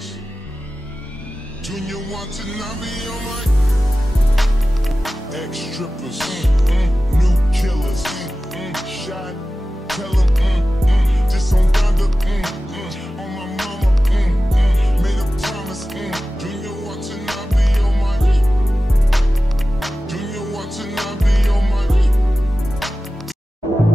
bitch. Junya Watanabe on my ex strippers, new killers, shot, tell 'em, mm, mm, just on Donda, mm, mm, on my mama, mm, mm, made a promise, mm, Junya Watanabe on my, Junya Watanabe on my.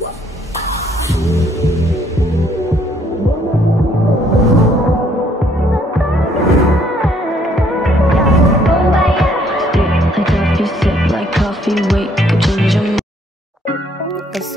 like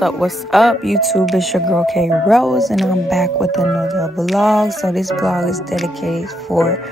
up? What's up, YouTube? It's your girl Kayy Roze, and I'm back with another vlog. So this vlog is dedicated for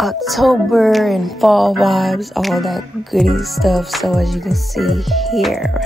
October and fall vibes, all that goody stuff. So as you can see here,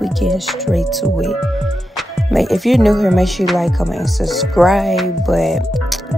we getting straight to it. If you're new here, make sure you like, comment, and subscribe. But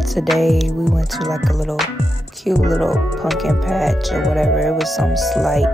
today we went to like a little cute little pumpkin patch or whatever. It was some slight,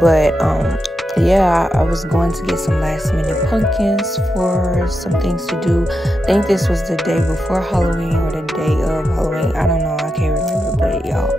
but um yeah, I, was going to get some last minute pumpkins for some things to do. I think this was the day before Halloween or the day of Halloween. I don't know. I can't remember, but y'all.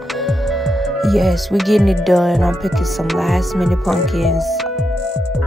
Yes, we're getting it done. I'm picking some last minute pumpkins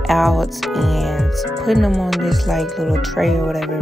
out and putting them on this like little tray or whatever.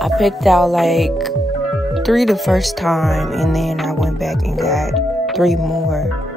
I picked out like three the first time and then I went back and got three more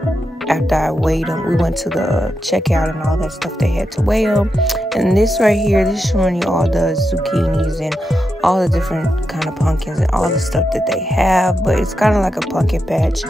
after I weighed them, we went to the uh, checkout and all that stuff. They had to weigh them. And this right here, this is showing you all the zucchinis and all the different kind of pumpkins and all the stuff that they have. But it's kind of like a pumpkin patch.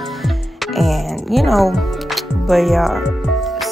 And, you know, but yeah.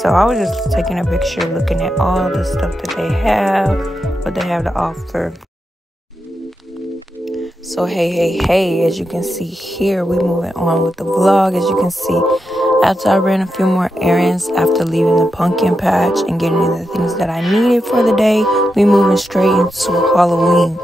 So I was just taking a picture, looking at all the stuff that they have, what they have to offer. So hey, hey, hey, as you can see here, we moving on with the vlog. As you can see, after I ran a few more errands after leaving the pumpkin patch and getting the things that I needed for the day, we moving straight into Halloween.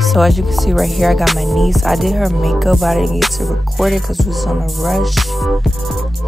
So as you can see right here, I got my niece. I did her makeup. I didn't get to record it because we was on a rush.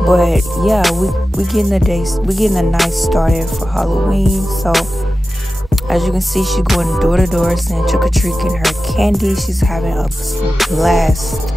But yeah, we we getting the day, we getting the night started for Halloween. So as you can see, she going door to door saying trick or treat, getting her candy. She's having a blast.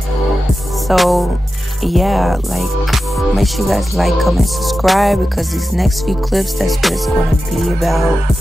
So yeah, like make sure you guys like, comment, subscribe because these next few clips, that's what it's going to be about.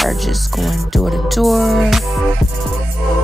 Her just going door to door,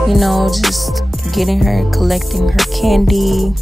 you know, just getting her, collecting her candy,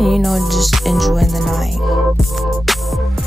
you know, just enjoying the night.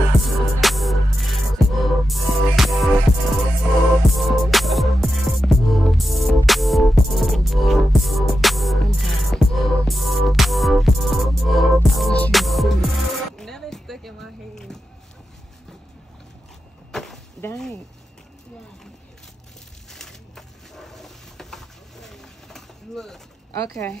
Look. Okay.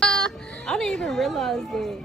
Ah. I didn't even realize that.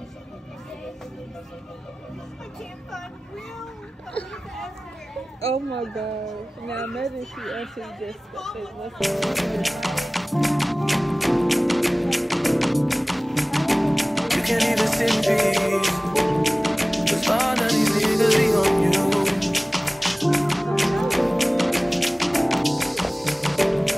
Oh my god. Now maybe she actually just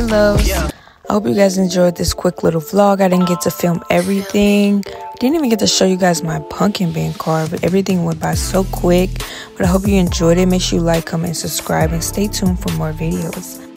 Hey, loves. I hope you guys enjoyed this quick little vlog. I didn't get to film everything. Didn't even get to show you guys my pumpkin band card, but everything went by so quick. But I hope you enjoyed it. Make sure you like, comment, subscribe, and stay tuned for more videos.